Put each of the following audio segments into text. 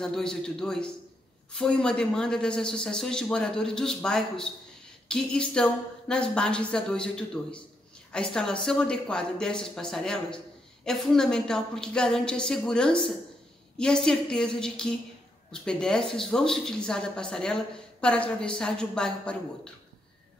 na 282 foi uma demanda das associações de moradores dos bairros que estão nas margens da 282. A instalação adequada dessas passarelas é fundamental porque garante a segurança e a certeza de que os pedestres vão se utilizar da passarela para atravessar de um bairro para o outro.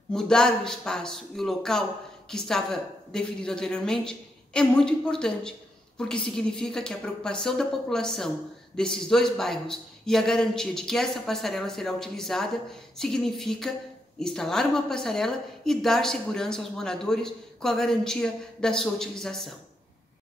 Mudar o espaço e o local que estava definido anteriormente é muito importante, porque significa que a preocupação da população desses dois bairros e a garantia de que essa passarela será utilizada significa instalar uma passarela e dar segurança aos moradores com a garantia da sua utilização.